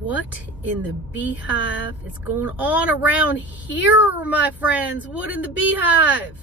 What in the beehive is going on around here, my friends? What in the beehive?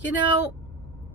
You know,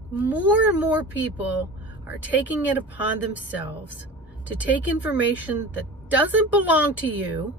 more and more people are taking it upon themselves to take information that doesn't belong to you,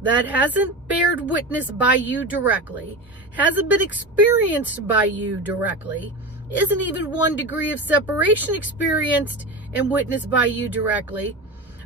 that hasn't bared witness by you directly, hasn't been experienced by you directly, isn't even one degree of separation experienced and witnessed by you directly,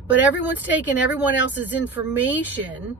but everyone's taking everyone else's information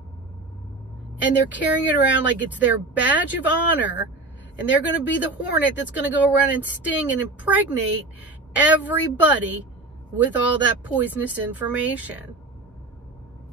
and they're carrying it around like it's their badge of honor and they're going to be the hornet that's going to go around and sting and impregnate everybody with all that poisonous information.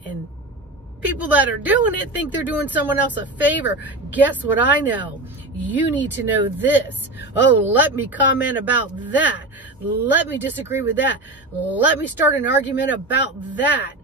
And people that are doing it think they're doing someone else a favor. Guess what I know? You need to know this. Oh, let me comment about that. Let me disagree with that. Let me start an argument about that.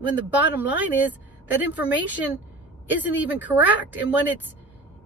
When the bottom line is that information isn't even correct. And when it's,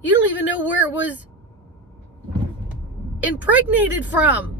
you don't even know where it was impregnated from.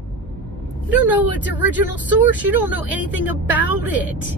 You don't know its original source. You don't know anything about it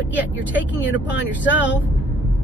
but yet you're taking it upon yourself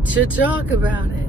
to talk about it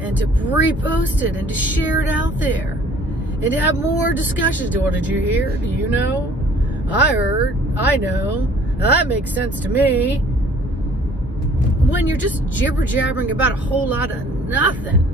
and to repost it and to share it out there and to have more discussions. What did you hear? Do you know? I heard. I know. That makes sense to me. When you're just jibber jabbering about a whole lot of nothing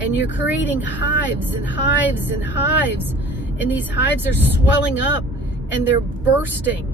and you're creating hives and hives and hives, and these hives are swelling up and they're bursting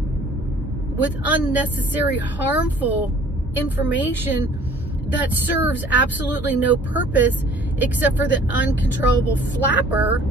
with unnecessary harmful information that serves absolutely no purpose except for the uncontrollable flapper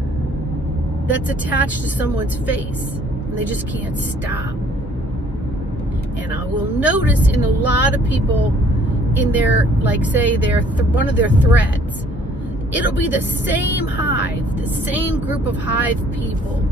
that's attached to someone's face and they just can't stop. And I will notice in a lot of people in their, like say their, th one of their threads, it'll be the same hive, the same group of hive people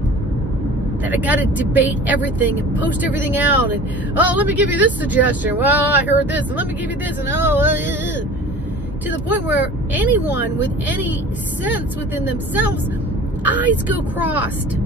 that I got to debate everything and post everything out and oh let me give you this suggestion. Well I heard this and let me give you this and oh uh, to the point where anyone with any sense within themselves eyes go crossed.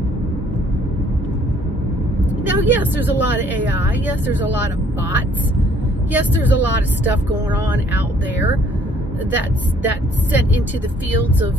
Now yes there's a lot of AI yes there's a lot of bots. Yes there's a lot of stuff going on out there that's that's sent into the fields of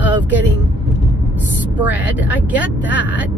of getting spread. I get that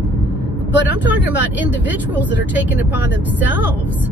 but I'm talking about individuals that are taking upon themselves.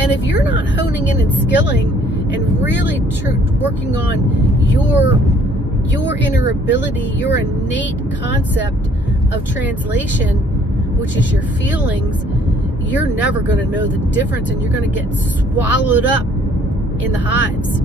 And if you're not honing in and skilling and really working on your your inner ability, your innate concept of translation, which is your feelings, you're never going to know the difference and you're going to get swallowed up in the hives.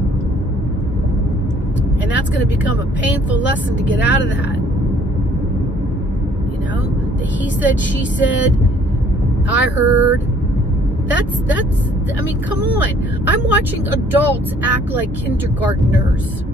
And that's going to become a painful lesson to get out of that the he said, she said, I heard. That's, that's, I mean, come on. I'm watching adults act like kindergarteners.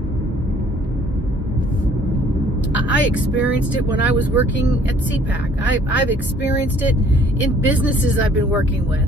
I experienced it when I was working at CPAC. I, I've experienced it in businesses I've been working with.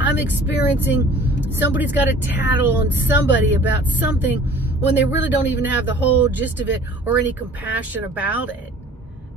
I'm experiencing somebody's got a tattle on somebody about something when they really don't even have the whole gist of it or any compassion about it.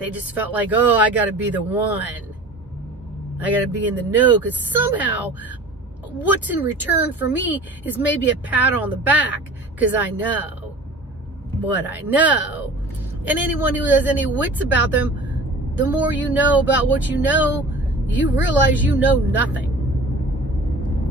They just felt like, oh, I got to be the one. I got to be in the know because somehow what's in return for me is maybe a pat on the back because I know what I know. And anyone who has any wits about them, the more you know about what you know, you realize you know nothing.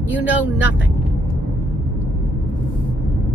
You know nothing.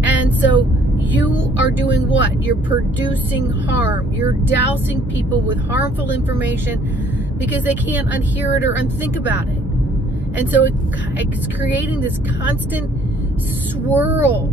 And so you are doing what? You're producing harm. You're dousing people with harmful information because they can't unhear it or unthink about it. And so it's creating this constant swirl,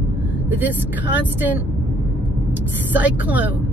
this constant cyclone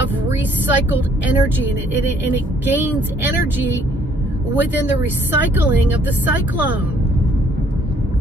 of recycled energy. And it, it, and it gains energy within the recycling of the cyclone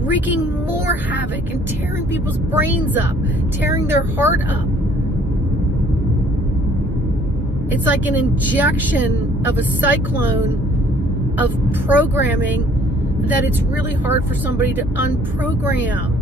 wreaking more havoc and tearing people's brains up, tearing their heart up. It's like an injection of a cyclone of programming that it's really hard for somebody to unprogram.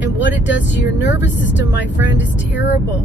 And what it does to your nervous system, my friend, is terrible.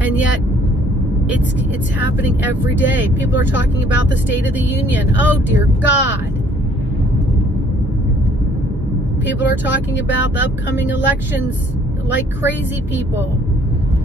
And yet, It's it's happening every day. People are talking about the State of the Union. Oh dear God. People are talking about the upcoming elections like crazy people.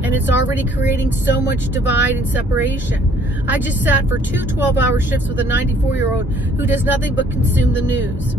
And it's already creating so much divide and separation. I just sat for two 12 hour shifts with a 94 year old who does nothing but consume the news.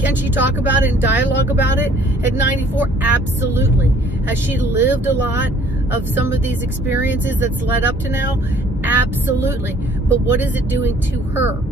Can she talk about it and dialogue about it at 94? Absolutely. Has she lived a lot of some of these experiences that's led up to now? Absolutely. But what is it doing to her?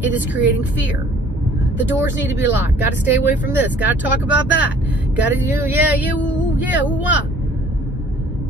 It is creating fear. The doors need to be locked. Got to stay away from this. Got to talk about that. Got to do, yeah, yeah, ooh, yeah, ooh, what?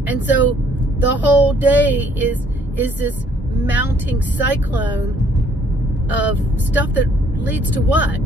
And so the whole day is is this mounting cyclone of stuff that leads to what?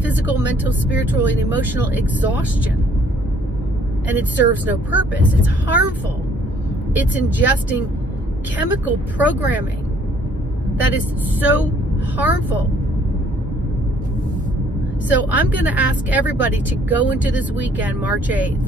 physical, mental, spiritual, and emotional exhaustion. And it serves no purpose. It's harmful. It's ingesting chemical programming that is so harmful. So I'm going to ask everybody to go into this weekend, March 8th,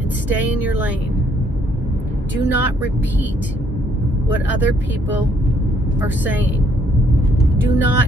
and stay in your lane. Do not repeat what other people are saying. Do not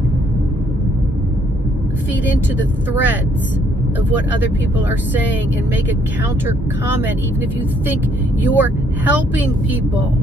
feed into the threads of what other people are saying and make a counter comment, even if you think you're helping people.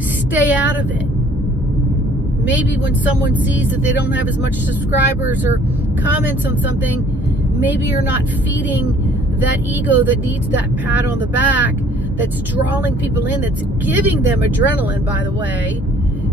Stay out of it. Maybe when someone sees that they don't have as much subscribers or comments on something, maybe you're not feeding that ego that needs that pat on the back, that's drawing people in, that's giving them adrenaline, by the way.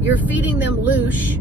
You're feeding them loosh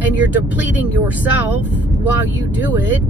and you're depleting yourself while you do it.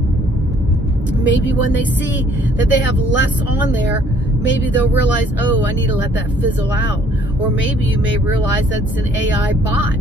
Maybe when they see that they have less on there, maybe they'll realize, oh, I need to let that fizzle out. Or maybe you may realize that's an AI bot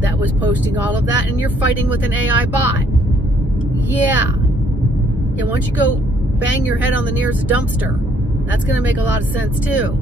that was posting all of that and you're fighting with an AI bot. Yeah. Yeah, don't you go bang your head on the nearest dumpster? That's going to make a lot of sense too.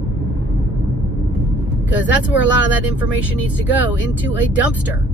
Because that's where a lot of that information needs to go, into a dumpster.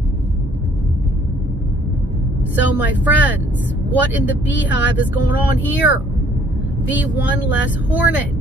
So, my friends, what in the beehive is going on here? Be one less hornet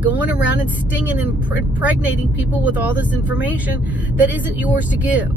going around and stinging and impregnating people with all this information that isn't yours to give.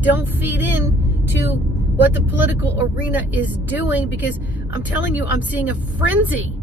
Don't feed in to what the political arena is doing because I'm telling you, I'm seeing a frenzy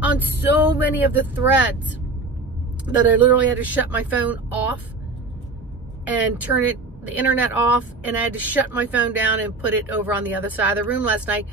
on so many of the threads that I literally had to shut my phone off and turn it the internet off and I had to shut my phone down and put it over on the other side of the room last night.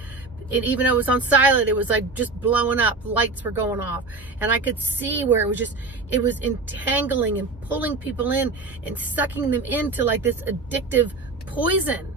And even though it was on silent, it was like just blowing up. Lights were going off. And I could see where it was just, it was entangling and pulling people in and sucking them into like this addictive poison.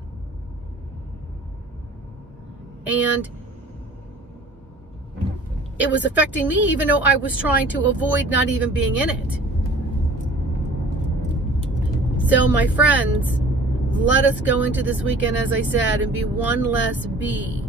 And it was affecting me even though I was trying to avoid not even being in it. So, my friends, let us go into this weekend, as I said, and be one less bee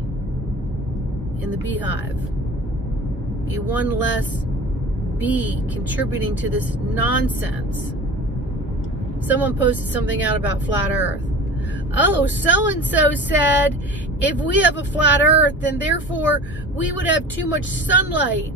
in the beehive. Be one less bee contributing to this nonsense. Someone posted something out about flat earth. Oh, so and so said if we have a flat earth, then therefore we would have too much sunlight.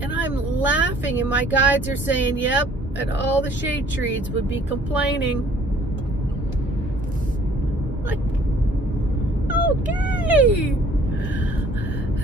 And I'm laughing, and my guides are saying, yep, and all the shade trees would be complaining. Like, okay.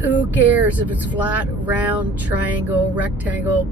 Who cares if it's flat, round, triangle, rectangle?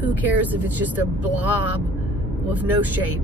Who cares if it's just a blob with no shape?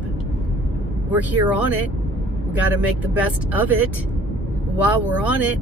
We're here on it. We got to make the best of it while we're on it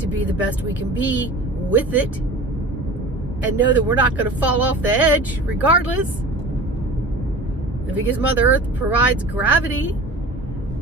to be the best we can be with it and know that we're not going to fall off the edge regardless because Mother Earth provides gravity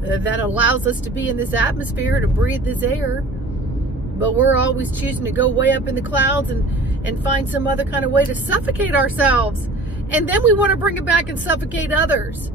uh, that allows us to be in this atmosphere, to breathe this air. But we're always choosing to go way up in the clouds and, and find some other kind of way to suffocate ourselves. And then we want to bring it back and suffocate others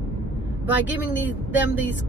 by giving these, them these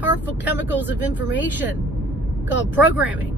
harmful chemicals of information called programming.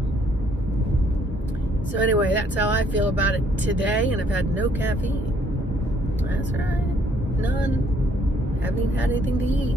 So anyway, that's how I feel about it today, and I've had no caffeine. That's right, none. Haven't even had anything to eat.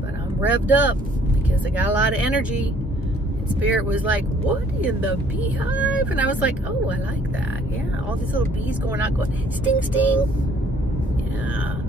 But I'm revved up because I got a lot of energy. And Spirit was like, what in the beehive? And I was like, oh, I like that. Yeah, all these little bees going out going, sting, sting. Yeah.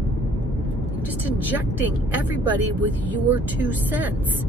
You're just injecting everybody with your two cents,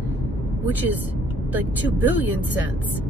which is like two billion cents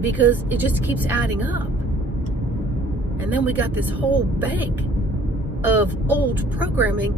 because it just keeps adding up. And then we got this whole bank of old programming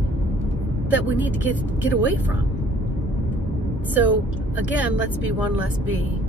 that we need to get, get away from. So again, let's be one less bee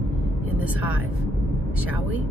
in this hive, shall we?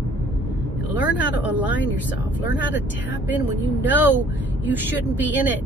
Learn how to align yourself. Learn how to tap in when you know you shouldn't be in it.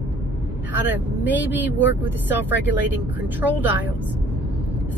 How to maybe work with the self-regulating control dials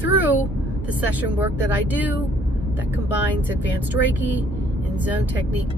through the session work that I do that combines advanced Reiki and zone technique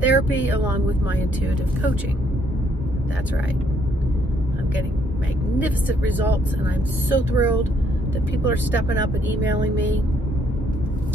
therapy along with my intuitive coaching. That's right. Magnificent results and I'm so thrilled that people are stepping up and emailing me,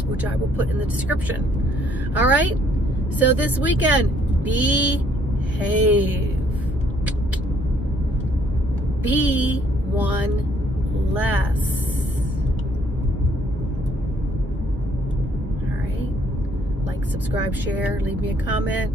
which I will put in the description. All right? So this weekend, behave. Be one less. All right? Like, subscribe, share, leave me a comment.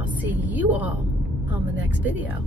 I'll see you all on the next video.